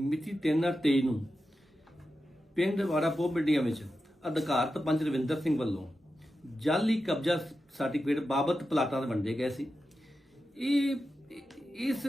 3/23 ਨੂੰ ਪਿੰਡ ਵਾੜਾ ਪੋਬੜੀਆਂ ਵਿੱਚ ਅਧਿਕਾਰਤ ਪੰਜ ਰਵਿੰਦਰ ਸਿੰਘ ਵੱਲੋਂ ਜਾਲੀ ਕਬਜ਼ਾ ਸਰਟੀਫਿਕੇਟ ਬਾਬਤ ਪਲਾਟਾਂ ਦੇ ਵੰਡੇ ਗਏ ਸੀ। ਇਹ, ਇਸ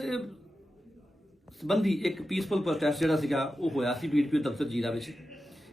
ਸੰਬੰਧੀ ਇੱਕ ਪੀਸਫੁਲ ਪ੍ਰੋਟੈਸਟ ਜਿਹੜਾ ਸੀਗਾ, ਉਹ ਹੋਇਆ ਸੀ ਬੀਡੀਪੀ ਦਫ਼ਤਰ ਜੀਰਾ ਵਿੱਚ।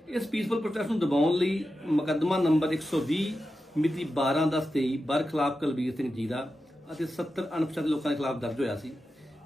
ਇਸ ਪੀਸਫੁਲ ਪ੍ਰੋਟੈਸਟ ਨੂੰ ਦਬਾਉਣ ਲਈ ਮੁਕੱਦਮਾ ਨੰਬਰ 120 ਮਿਤੀ 12 ਦਾ 23 ਬਰ ਖਿਲਾਫ ਕੁਲਬੀਰ ਸਿੰਘ ਜੀਰਾ ਅਤੇ 70 ਅਣਪਛਾਤੇ ਲੋਕਾਂ ਦੇ ਖਿਲਾਫ ਦਰਜ ਹੋਇਆ ਸੀ।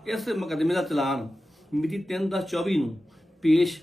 ਇਸ ਮੁਕੱਦਮੇ ਦਾ ਚਲਾਨ ਮਿਤੀ 3 ਦਾ 24 ਨੂੰ ਪੇਸ਼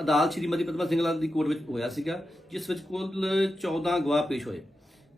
ਅਦਾਲਤ ਸ਼੍ਰੀਮਤੀ ਪਦਮਾ ਸਿੰਘਲਾ ਦੀ ਕੋਰਟ ਵਿੱਚ ਹੋਇਆ ਸੀਗਾ, ਜਿਸ ਵਿੱਚ ਕੁੱਲ 14 ਗਵਾਹ ਪੇਸ਼ ਹੋਏ।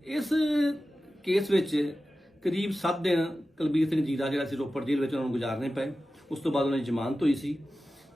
ਇਸ ਕੇਸ ਵਿੱਚ ਕਰੀਬ 7 ਦਿਨ ਕੁਲਬੀਰ ਸਿੰਘ ਜੀਰਾ, ਜਿਹੜਾ ਸੀ ਰੋਪੜ ਜੇਲ੍ਹ ਵਿੱਚ ਉਹਨਾਂ ਨੂੰ ਗੁਜ਼ਾਰਨੇ ਪਏ। ਉਸ ਤੋਂ ਬਾਅਦ ਉਹਨਾਂ ਦੀ ਜ਼ਮਾਨਤ ਹੋਈ ਸੀ।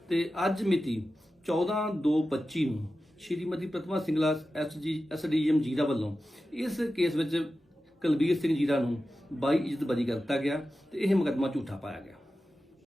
ਤੇ ਅੱਜ ਮਿਤੀ 14/2/25 ਨੂੰ ਸ਼੍ਰੀਮਤੀ ਪ੍ਰਤਮਾ ਸਿੰਘਲਾ ਐਸਜੀ ਐਸਡੀਐਮ ਜੀਰਾ ਵੱਲੋਂ ਇਸ ਕੇਸ ਵਿੱਚ ਕੁਲਬੀਰ ਸਿੰਘ ਜੀਰਾ ਨੂੰ 22 ਇੱਜ਼ਤ ਬਰੀ ਕਰ ਦਿੱਤਾ ਗਿਆ ਤੇ ਇਹ ਮੁਕੱਦਮਾ ਝੂਠਾ ਪਾਇਆ ਗਿਆ।